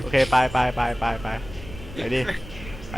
โอเคไปไปไปไปไปไปดิไป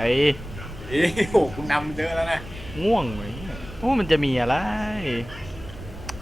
เอ้ยโอ้โหคุณนำเยอะแล้วนะง่วงเลยโอ้มันจะมีอะไร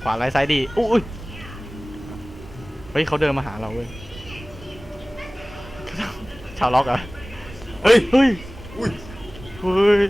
ขวาไรซ้ายดีอุ้ยเฮ้ยเขาเดินมาหาเราเว้ยชาวล็อกเหรอะเฮ้ยเฮ้ยอุ้ยเฮ้ย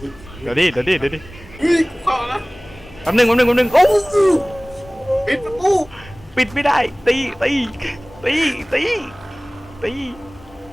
อุ้ยเดี๋ยวดิเดี๋ยวดิเดี๋ยวดิเฮ้ยกูเข้าแล้วแป๊บหนึงแป๊บหนึงแป๊บหนึงโอ้ปิดประตูปิดไม่ได้ตีตีตีตี ตี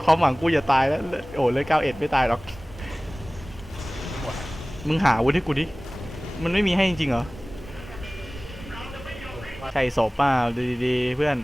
ความหวังกูอย่าตายแล้ว โอ้เลยเก้าเอ็ดไม่ตายหรอก มึงหาอาวุธให้กูดิ มันไม่มีให้จริงๆเหรอ ใช่ศพเปล่าดูดีๆเพื่อน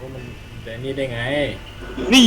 ว่ามันจะนี่ได้ไงนี่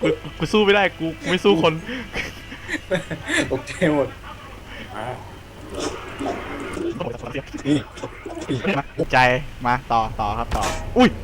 กูกูสู้ไม่ได้ กูกูไม่สู้คน ตกใจหมดมานี่นี่ใจ มาต่อต่อครับต่อ อุ้ยเ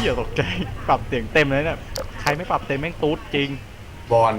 หี้ยตกใจ ปรับเสียงเต็มเลยเนี่ย ใครไม่ปรับเต็มแม่งตูดจริง บอล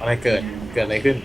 อะไรเกิดเกิดอะไรขึ้น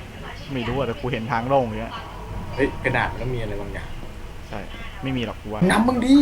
ไม่รู้อะแต่กูเห็นทางโล่งอย่างเงี้ย เฮ้ยกระดาษมันต้องมีอะไรบางอย่างใช่ ไม่มีหรอกกูว่านำมึงดี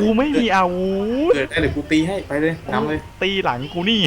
กูไม่มีอาวุธ เกิดได้เดี๋ยวกูตีให้ไปเลยนำเลยตีหลังกูนี่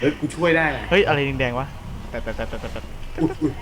เฮ้ยกูช่วยได้นะเฮ้ย อะไรแดงๆวะ แต่แต่แต่แต่แต่แต่อุ๊ยอุ๊ย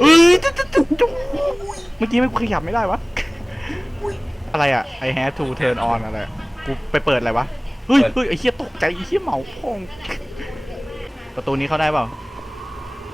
เอ้ยจุ๊ดจุ๊ดจุ๊ดจุ๊ดเมื่อกี้ไม่กูขยับไม่ได้วะ อะไรอะ I have to turn on อะไรอะกูไปเปิดอะไรวะ เฮ้ยเฮ้ยไอ้เหี้ยตกใจไอ้เหี้ยเหมาพอง ประตูนี้เข้าได้เปล่า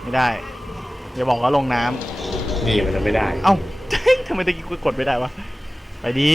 ไม่ได้ อย่าบอกว่าลงน้ำ นี่มันจะไม่ได้ เอ้า ทำไมตะกี้กูกดไม่ได้วะ ไปดี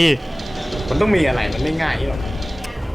มันต้องมีอะไรมันไม่ง่ายหรอก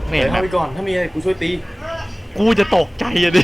ไม่เห็นเดี๋ยวแบเข้าบไปก่อนถ้ามีอะไรกูช่วยตีกูจะตกใจอะดิ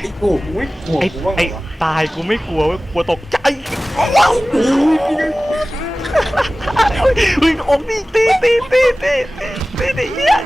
ไอ้กูกูไม่กลัวไอ้กูว่าไอ้ไงวะตายกูไม่กลัวเว้ยกลัวตกใจว้า วเฮ้ยออกนี่ตีตีตีตีตีตีตีเหี้ย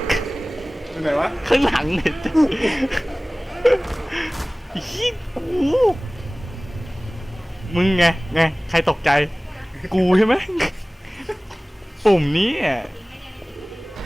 เป็นไงวะข้างหลังเนี่ยฮิกูมึงไงไงใครตกใจ กูใช่ไหมปุ่มนี้อะ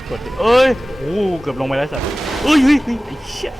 กดดิเอ้ยโอ้เกือบลงไปแล้วสัตว์เอ้ยเฮ้ยเฮ้ยไอ้เชี่ย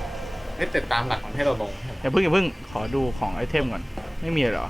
เอ้ยแต่ตามหลักมันให้เราลงอย่าเพิ่งอย่าเพิ่งขอดูของไอเทมก่อน ไม่มีเหรอ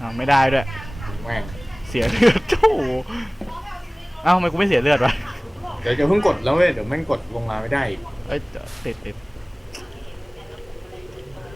อ้าไม่ได้ด้วยแม่ง เสียเลือดโอ้โหเอ้าทำไมกูไม่เสียเลือดวะเดี๋ยวจะเพิ่งกดแล้วเว้ยเดี๋ยวแม่งกดลงมาไม่ได้อีกเอ้ยติดติด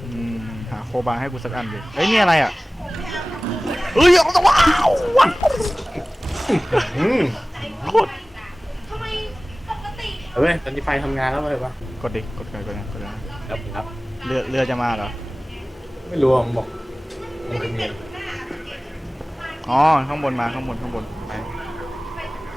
อืมหาโคบาให้กูสักอันดิเอ้ยนี่อะไรอะเอ้ยเอาว้าวว้าวอืมโคตรทำไมปกติเอาเว้ยตอนนี้ไฟทำงานแล้วเลยวะกดดิกดไปกดนะกดนะครับครับเรือเรือจะมาเหรอ ไม่รู้อะมันบอกมันจะมี อะไรอ๋อ ข้างบนมา ข้างบน ข้างบน ไป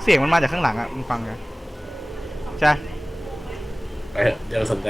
เสียงมันมาจากข้างหลังอะ มึงฟังกันใช่ไปเถอะเดี๋ยวสนใจ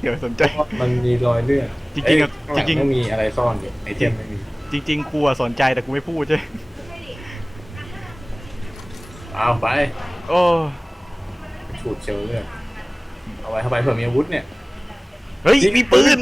เดี๋ยวสนใจเพราะมันมีรอยเลือดจริงๆอะเอ้ยข้าหลัจริงๆต้องมีอะไรซ่อนอยู่ไอเทมไม่มีจริง ๆ กูอะสนใจแต่กูไม่พูดใช่ เอาไปโอ้ ฉูดเชลเลือดเอาไว้เข้าไปเผื่อมีอาวุธเนี่ย เฮ้ย มีปืน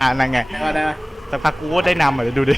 อ่านั่นไง ได้ปะได้ปะสักพักกูก็ได้นำอะเดี๋ยวดูดิ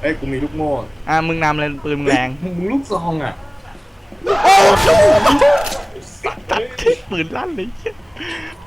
เอ้ยกูมีลูกโม่อะมึงนำเลยปืนมึงแรงมึงลูกซองอะโอ้ตัดปืนลั่นเลยเหี้ย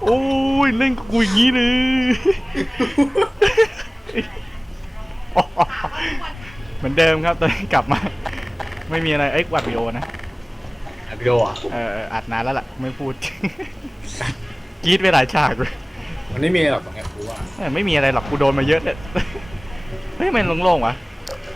โอ้ยเล่นกับกูอย่างนี้เลยเหมือนเดิมครับตอนนี้กลับมา ไม่มีอะไรเอ้ยกวาดวิดีโอนะอัดวิดีโออะเออเอออัดนานแล้วล่ะไม่พูดกรีดไปหลายฉากเลยมันไม่มีหรอกตรงเนี้ยกูว่า เออไม่มีอะไรหรอกกูโดนมาเยอะเนี่ยเฮ้ยมันโล่งๆวะ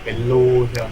เป็นรูใช่ไหม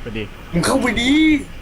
ไปดิมึงเข้าไปดี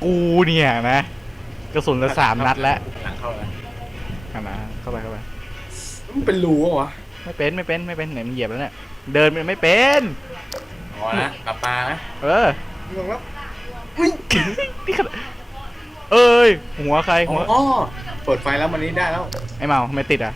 กูเนี่ยนะกระสุนละสามนัดแล้วหลังเข้าแล้วขนาดเข้าไปเข้าไปมันเป็นรูวะวะไม่เป็นไม่เป็นไม่เป็นไหนมันเหยียบแล้วเนี่ยเดินมันไม่เป็นอ๋อนะกลับมานะเอองงแล้วนี่ขนาดเอ้ยหัวใครอ๋หัวอเปิดไฟแล้วมันนี้ได้แล้วไอ้เมาทำไมติดอะ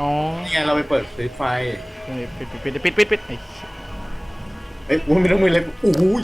อ๋อนี่ไงเราไปเปิดซื้อไฟปิดปิดปิดปิดปิดปิดไอ้เอ้ยกูไม่ต้องมีอะไรโอ้โหย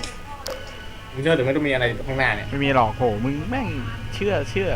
มึงเชื่อหรือไม่ต้องมีอะไรข้างหน้าเนี่ยไม่มีหรอกโหมึงแม่งเชื่อเชื่อ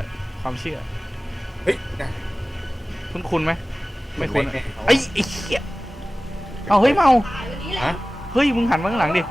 ความเชื่อ เฮ้ยนะคุณคุณไหมไม่คุณไม่ไอ้ไอ้เหี้ยเอาเฮ้ยเมาฮะเฮ้ยมึงหันมาข้างหลังดิ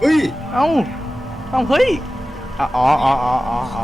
เฮ้ย เอ้าเอ้าเฮ้ยอะอ๋ออ๋ออ๋ออ๋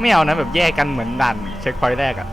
ไม่เอานะแบบแยกกันเหมือนด่านเช็คพอยต์แรกอะ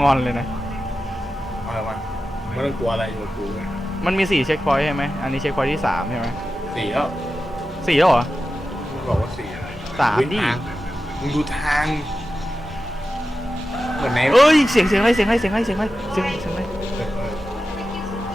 งอนเลยนะเอาอะไรมาไม่ต้องกลัวอะไรอยู่กับกูไงมันมีสี่เช็คพอยต์ใช่ไหมอันนี้เช็คพอยต์ที่สามใช่ไหมสี่แล้วสี่แล้วเหรอมันบอกว่าสี่สามดิทางมึงดูทางเหมือนในเอ้ยเสียงเสียงอะไรเสียงอะไรเสียงอะไรเสียงอะไรเสียงเสียงอะไร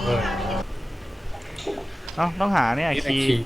เออเอ้าต้องหาเนี่ยนี่แต่คีย์ขี่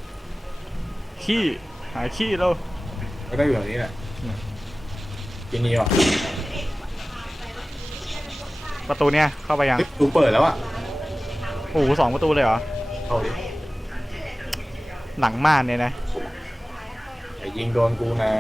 ขี้หาขี้แล้วก็ได้อยู่แบบนี้แหละ ทีนี้อะประตูเนี่ยเข้าไปยังเฮ้ยกูเปิดแล้วอะโอ้โหสองประตูเลยเหรอเข้าดิหลังม่านเนี่ยนะอย่ายิงโดนกูนะ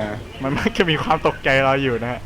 มันมักจะมีความตกใจเราอยู่นะฮะ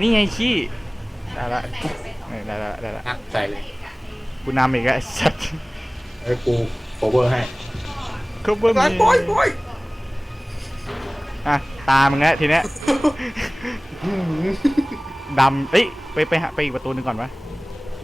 นี่ไงขี้ได้ละเออได้ละได้ละนักใส่เลยกูนำอีกแล้วไอ้สัตว์ไอ้กูโคเวอร์ให้เขาเบิ้มไปบอยบอย อะตามึงแล้วทีเนี้ยดำเอ้ยไปไปหาไปอีกประตูหนึ่งก่อนวะ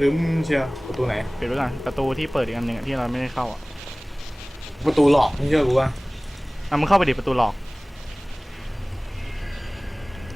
ลืมเชียวประตูไหน ปิดไว้ก่อนประตูที่เปิดอีกอันหนึ่งอะที่เราไม่ได้เข้าอะประตูหลอกไม่เชื่อกูว่าอะมึงเข้าไปดิประตูหลอก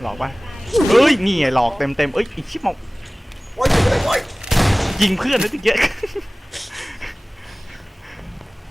หลอกปะเอ้ยนี่ไงหลอกเต็มเต็มๆเอ้ยอีชิบเมาโอ้ยไม่ได้โอ้ยยิงเพื่อนนะทีเงี้ย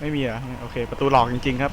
ไม่มีเหรอะโอเค ประตูหลอกจริงๆครับ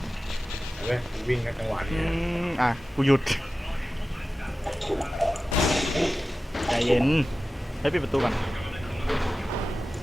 เว้ยวิ่งกันจังหวะอืนี้มอะกูหยุดใจเย็นให้ปิดประตูก่อน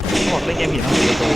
เขาบอกเล่นเกมผีต้องปิดประตู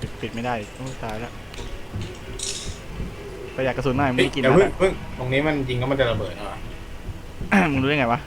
ปิดปิดไม่ได้โอ้ยตายแล้วประหยัดกระสุนหน่อยไม่ได้กินเดี๋ยวนะเพิ่งเพิ่งตรงนี้มันยิงแล้วมันจะระเบิดเหรอมึงรู้ได้ไงวะ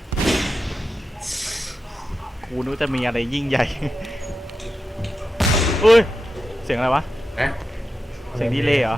กูนึกว่าจะมีอะไรยิ่งใหญ่อุ้ยเสียงอะไรวะนะ เสียงดีเลย์เหรอ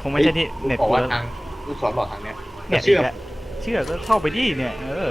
คงไม่ใช่ที่เน็ตบอกกูว่าแล้วทางลูกศรบอกทางเนี้ยเนี่ยเชื่ออีกแล้วเชื่อก็เข้าไปดิเนี่ย เออ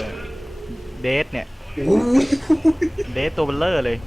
เดทเนี่ยโอ้ย เดทตัวเบลเลอร์เลย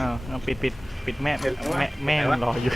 อ้าวเอาปิดปิดปิดแม่เห็นแล้ววะ แม่แม่เห็นแล้วมันรออยู่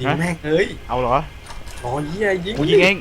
ยิงแม่งเฮ้ยเอาเหรออ๋อเหี้ยยิงกูยิงเอง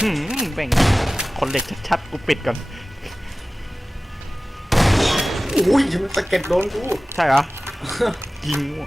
หืมแบ่งคนเหล็กชัดๆ กูปิดก่อนโอ้ยมันสะเก็ดโดนกูใช่เหรอ ยิงมั่ว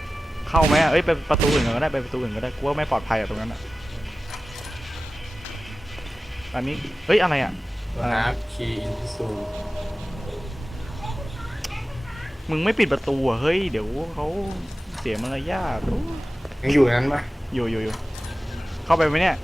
เข้าไหมอะเอ้ยไปประตูอื่นก็ได้ไปประตูอื่นก็ได้กูว่าไม่ปลอดภัยอะตรงนั้นอะอันนี้เฮ้ยอะไรอะนะครับคีย์อินซูมึงไม่ปิดประตูอะเฮ้ยเดี๋ยวเขาเสียมารยาทโอ้ยังอยู่นั้นปะอยู่อยู่อยู่เข้าไปไหมเนี่ย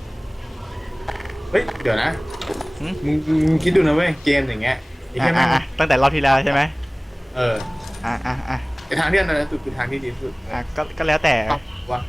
เฮ้ย เดี๋ยวนะหืมมึงมึงคิดดูนะเว้ย เกมอย่างเงี้ยไอ้อะแค่แม่อะงอะตั้งแต่รอบที่แล้วใช่ไหม เอออะอะอะไอทางที่อันนั้นสุดคือทางที่ดีที่สุดอะก็ก็แล้วแต่เข้าว่า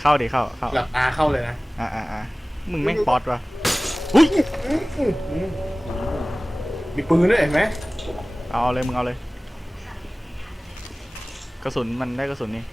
เข้าดิเข้าเข้าหลับตาเข้าเลยนะอะอะอะมึงแม่งป๊อตวะหุ้ยมีปืนด้วยเห็นไหมเอาเลยมึงเอาเลยกระสุนมันได้กระสุนนี่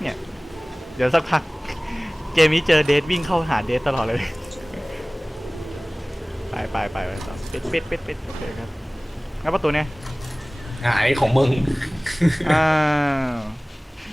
เนี่ย เดี๋ยวสักพัก เกมนี้เจอเดทวิ่งเข้าหาเดทตลอดเลย ไปไปไปไปต่อปิดปิดปิดปิดโอเคครับแล้วประตูเนี่ยอ่าอันนี้ของมึงอ้าว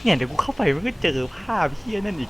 เนี่ยเดี๋ยวกูเข้าไปมันก็เจอภาพเพี้ยนั่นอีก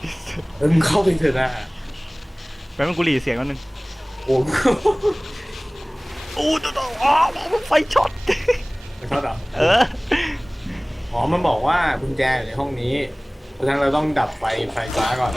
เออมึงเข้าไปเถอะนะไปมันกูหลีเสียงกันนึงโอ้โหโอ้ตัวตัวอ๋อไฟช็อตไม่เข้าดับเอออ๋อมันบอกว่ากุญแจอยู่ในห้องนี้ เพราะฉะนั้นเราต้องดับไฟไฟฟ้าก่อน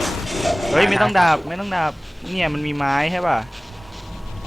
เฮ้ยไม่ต้องดาบไม่ต้องดาบเนี่ยมันมีไม้ใช่ป่ะ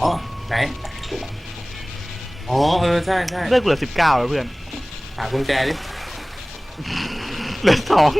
อ๋อ ไหน อ๋อ เออ ใช่ใช่เลือกเหลือสิบเก้าแล้วเพื่อน หากุญแจดิ เหลือสอง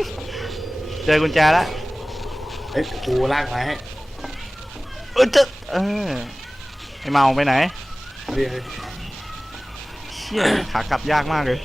เจอกุญแจแล้วเอ้ยกูลากไม้ให้เออเจอเออไอเมาไปไหนเรียกเลยเชี่ยขากลับยากมากเลย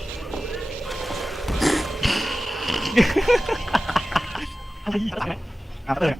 อะไรอีกอะไรอะเออ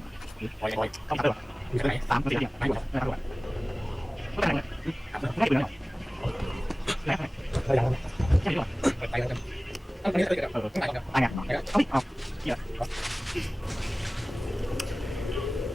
ปล่อยปล่อยต้องเอออยู่ไหนสามสี่ไม่ไหวไม่ไหวไม่ไหวไม่ไหวไปยังไม่ไหวไปไปกันเอาตรงนี้ไปกันเออไปกันอะไรอะเอ้ยเอาเกี่ย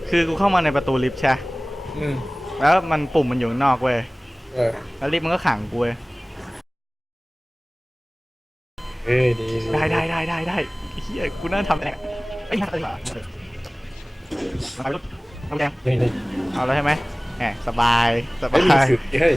คือกูเข้ามาในประตูลิฟต์ใช่ อืมแล้วมันปุ่มมันอยู่ข้างนอกเว้ย เออแล้วลิฟต์มันก็ขังกูเว้ย เอ้ยดีได้ได้ได้ได้ได้ไอ้เฮียกูน่าทำแหละไอ้ยน่าเลยมาไปรถเอาแกงนี่นี่เอาแล้วใช่ไหม แหมสบายสไม่บามียสุดเฮ้ย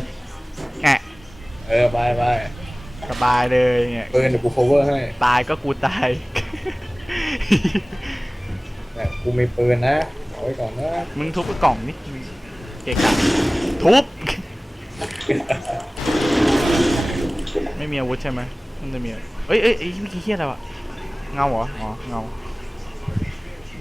แหมเออไปไปสบายเลยเนี่ยเออเดี๋ยวกู cover ให้ตายก็กูตายกูมีปืนนะเอาไว้ก่อนนะมึงทุบกล่องนี่เกะกะทุบ ไม่มีอาวุธใช่ไหมมันจะมีอะไรเอ้ยเอ้ยไอ้เมื่อกี้เฮียอะไรวะเงาเหรออ๋อเงา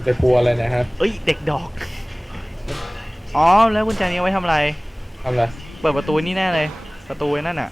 จะกลัวอะไรนะครับ เอ้ย เด็กดอก อ๋อแล้วกุญแจนี้เอาไว้ทำอะไร ทำอะไร เปิดประตูนี่แน่เลย ประตูไอ้นั่นอะ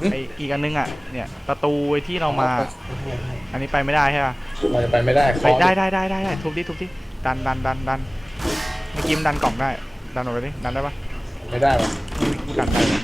หึ ไออีกอันนึงอะเนี่ยประตูไอ้ที่เรามา อันนี้ไปไม่ได้ใช่ปะเราจะไปไม่ได้ไปได้ได้ได้ได้ได้ทุบดิทุบดิดันดันดันดันเมื่อกี้มันดันกล่องได้ ดันออกไปดิดันได้ปะไม่ได้หรอกูดันได้เลย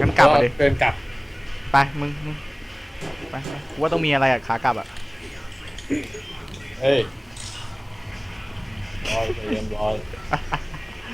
งั้นกลับมาดิเดินกลับไปมึงมึงไปไปกูว่าต้องมีอะไรอะขากลับอะเฮ้ย บอยใจเย็นบอย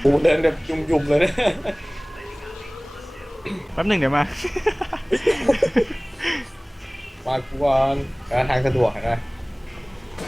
กูเดินแบบยุ่มๆเลยนะแป๊บหนึ่งเดี๋ยวมา มากูก่อนการทางสะดวกนะ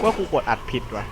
ว่ากูกดอัดผิดว่ะ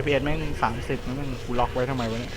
FPS แม่งสามสิบแม่งกูล็อกไว้ทำไมวะเนี่ย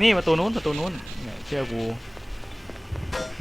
นี่ประตูนู้นประตูนู้นเนี่ยเชื่อกู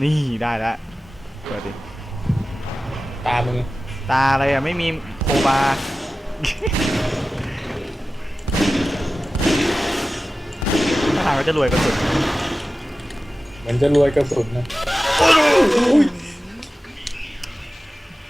นี่ได้แล้วเปิดดิ ตามึงตาอะไรอะ ไม่มีโคบา ถ้าทางก็จะรวยกระสุดเหมือนจะรวยกระสุนนะ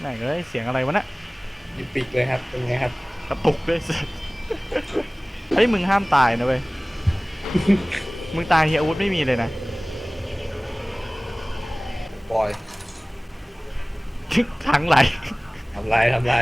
ไหนเอ้ยเสียงอะไรวะเนะมีปีกเลยครับเป็นไงครับกระตุกด้วยสัสเฮ้ยมึงห้ามตายนะเว้ยมึงตายเฮียอาวุธไม่มีเลยนะบอยทั้งไหลทำไรทำไร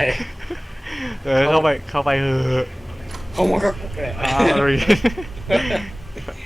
เออเข้าไปเข้าไปเถอะเข้ามาก็แกอ่าอะไร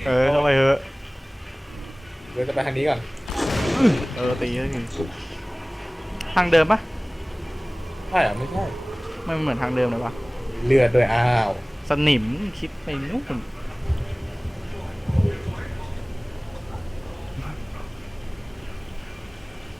เออเข้าไปเถอะเดี๋ยวจะไปทางนี้ก่อน เออตีแล้วทีทางเดิมปะใช่เหรอไม่ใช่ ไม่เหมือนทางเดิมเลยวะเลือดด้วยอ้าว สนิมคิดไปนู่น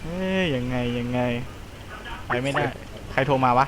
เฮ้ยยังไงยังไงไปไม่ได้ ใครโทรมาวะ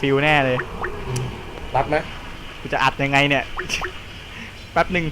ฟิวแน่เลย รับไหมกูจะอัดยังไงเนี่ยแป๊บหนึ่ง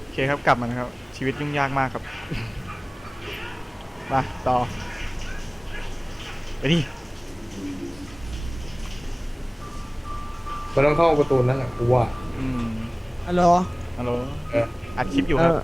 โอเคครับกลับมานะครับ ชีวิตยุ่งยากมากครับ มาต่อ ไปดิมันต้องเข้าประตูนั่นแหละกูว่าอืมฮัลโหลฮัลโหลเอออัดคลิปอยู่เอครับอ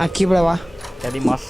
อัดคลิปอะไรวะแกดี้มอส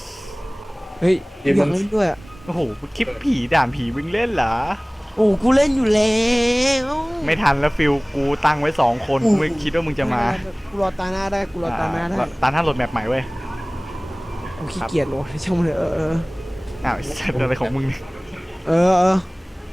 เฮ้ยคลิปอมัยานกเล่นด้วยอะโอ้โหคลิปผีด่านผีมึงเล่นเหรอ โอ้กูเล่นอยู่แล้วไม่ทันแล้วฟิลกูตั้งไว้สองคนกูไม่คิดว่ามึงจะมากูรอตาหน้าได้กูรอตาหน้าได้อ่ตาหน้าโหลดแมปใหม่เว้ยกูขี้เกียจโหลดช่างมันเถอะเออเอออ้าวไอ้สัตว์อะไรของมึงเนี่ยเออเออ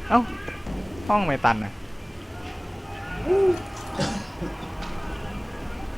เอ้าห้องไม่ตันอะ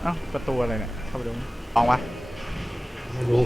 เอ้าประตูอะไรเนี่ยเข้าไปดูลองวะไม่รู้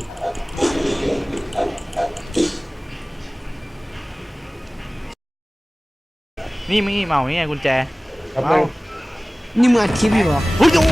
นี่มึงนี่เมานี่ไงกุญแจครับเอ้านี่มึงอัดคลิปอยู่เหรอเฮ้ยโอ้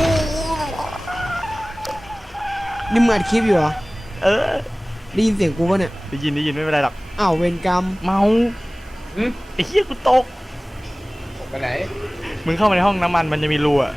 นี่มึงอัดคลิปอยู่เหรอเออได้ยินเสียงกูปะเนี่ยได้ยินได้ยินไม่เป็นไรหรอกอ้าวเวรกรรมเมาอืมไอ้เหี้ยกูตกออกไปไหนมึงเข้ามาในห้องน้ำมันมันจะมีรูอะ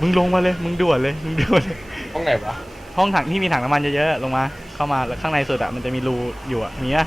มึงลงมาเลยมึงด่วนเลยมึงด่วนเลยห้องไหนวะห้องถังที่มีถังน้ำมันเยอะๆลงมา เข้ามาแล้วข้างในสุดอะมันจะมีรูอยู่อะมีอะ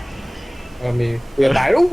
เออมีกูจะตายอู้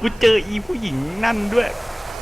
กูเจออีผู้หญิงนั่นด้วย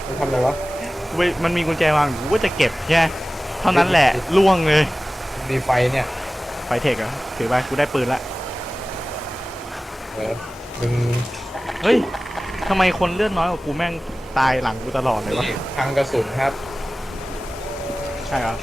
มันทำอะไรวะเว้ยมันมีกุญแจวางอยู่กูก็จะเก็บแค่เท่านั้นแหละล่วงเลย มีไฟเนี่ยไฟเทคเหรอถือไปกูได้ปืนละ เออมึงเฮ้ยทำไมคนเลือดน้อยกว่ากูแม่งตายหลังกูตลอดเลยวะ นี่ทางกระสุนครับ ใช่เหรอ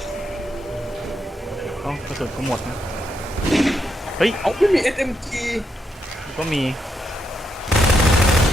เอ้ากระสุนกูหมดนะ เฮ้ย เอ้าไม่มี SMG กูก็มี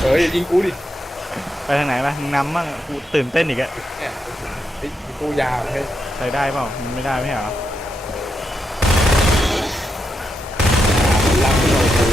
เอออย่ายิงกูดิไปทางไหนปะมึงนำบ้างอะกูตื่นเต้นอีกอะเนี่ยเฮ้ยมีตู้ยาวให้ใช้ได้เปล่ามันไม่ได้ไม่ใช่เหรอรับที่เราดู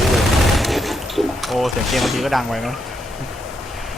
โอ้เสียงเกมบางทีก็ดังไว้เนอะ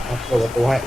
เอาเปิดประตูให้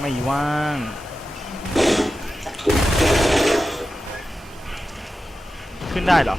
ไม่ว่างขึ้นได้เหรอ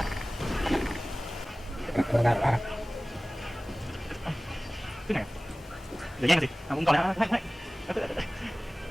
ขนาดว่า ขึ้นไหนเดี๋ยวแย่งกันสิเอามึงก่อนนะให้ให้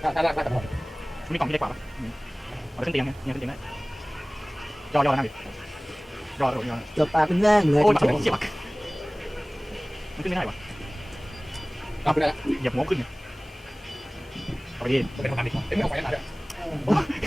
ถ้าถ้าลากได้แต่หมดมีกล่องที่เล็กกว่าปะมีเอาไปขึ้นเตียงเนี่ยเนี่ยขึ้นเตียงได้ย่อย่อหน้าดิย่อโดดย่อเกือบตายเป็นแร่งเลยโอ้ยเจ็บเจ็บมันขึ้นไม่ได้วะรับไปได้ล้วเหยียบหัวขึ้นเนี่ยเอาไปดิเป็นคนทำดีกว่าเอ้ยไม่เอาไฟมาด้วย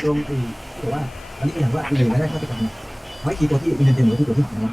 ตรงอื่นแต่ว่าอันนี้อย่างว่าอันหนึ่งไม่ได้เข้าไปกันไว้คีย์ตัวที่มีเงินเต็มหรือที่ตัวที่หายนะ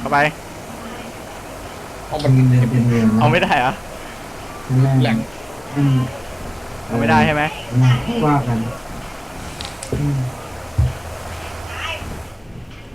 เข้าไป เอามันเงินเดือนเป็นเงินเอาไม่ได้เหรอะแหลกอืมเอาไม่ได้ใช่ไหมว่ากันอืม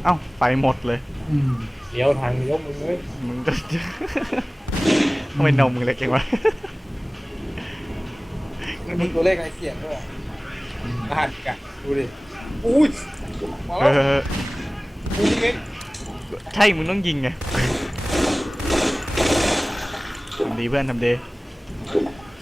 เอ้าไปหมดเลยอืมเลี้ยวทางเลี้ยวมึงเลยมึงจะ ทำไมนมมึงเล็กจังวะมันมีตัวเลขอะไรเขียนด้วยรหัสอีกอะดูดิอุ้ยมาเอแล้วอกูยิงเองใช่มึงต้องยิงไงทำ ดีเพื่อนทำดี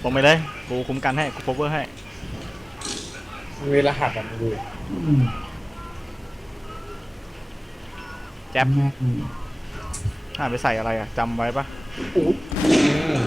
ลงไปเลยกูคุ้มกันให้กูโคเวอร์ให้มันมีรหัสอะมึงดูดิอืมแจ๊บอืมอ่าไปใส่อะไรอะจำไว้ปะอู้อืม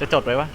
จะจดไว้ปะ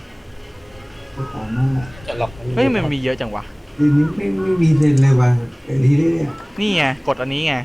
ก็ขอมากจะหลอกเฮ้ยมันมีเยอะจังวะทีนี้ไม่ไม่มีเซ็นเลยว่ะไอ้ที่เนี่ยนี่ไงกดอันนี้ไง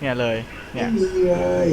เนี่ยเลยไม่เนี่ยมีเลย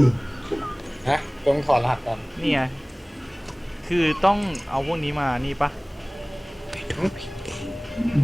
ฮะต้องถอดรหัสก่อนนี่ไง คือต้องเอาพวกนี้มานี่ปะ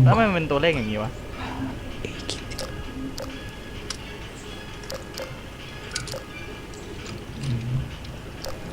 แล้วทำไมมันเป็นตัวเลขอย่างนี้วะ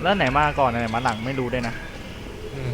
แล้วไหนมาก่อนไหนมาหลังไม่รู้ด้วยนะอืม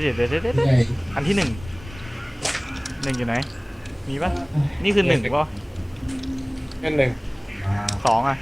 เดี๋ยวเดี๋ยวเดี๋ยวเดี๋ยวใหญ่อันที่หนึ่งหนึ่งอยู่ไหน มีปะนี่คือหนึ่งปะเงินหนึ่งว้าวสองอะ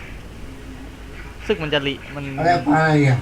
ซึกมันจะลิมันอะไรไปอะ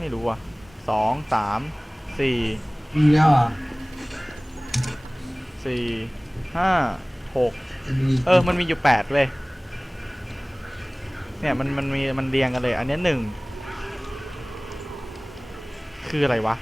ไม่รู้อะสองสามสี่มีแล้วอะสี่ห้าหกมีเออ มันมีอยู่แปดเว้ยเนี่ยมันมันมีมันเรียงกันเลย อันเนี้ยหนึ่งคืออะไรวะ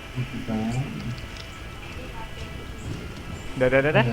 เดี๋ยวเดี๋ยวเดี๋ยวเดี๋ยว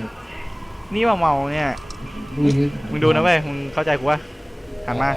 นี่ว่าเมาเนี่ยมึงดูนะเว้ยมึงเข้าใจกูว่าหันมา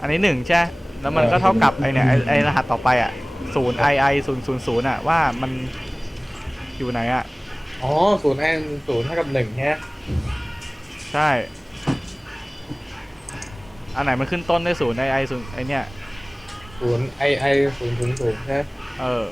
อันนี้หนึ่งใช่ แล้วมันก็เท่ากับไอเนี่ยไอ้ไอรหัสต่อไปอะศูนย์ไอไอศูนย์ศูนย์ศูนย์อะว่ามันอยู่ไหนอะ อ๋อศูนย์ไอศูนย์เท่ากับหนึ่งฮะใช่ อันไหนมันขึ้นต้นด้วยศูนย์ไอไอศูนย์ไอเนี่ยศูนย์ไอไอศูนย์ศูนย์ศูนย์ใช่ไหมเออ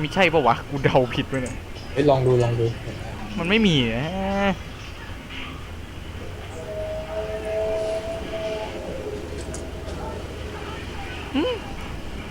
มีใช่ปะวะกูเดาผิดไปเนี่ยเฮ้ยลองดูลองดูมันไม่มีนะหึ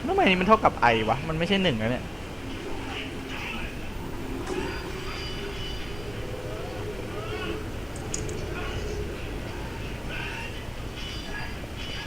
แล้วทำไม นี้มันเท่ากับไอวะ มันไม่ใช่หนึ่งนะเนี่ย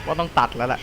ว่าต้องตัดแล้วแหละ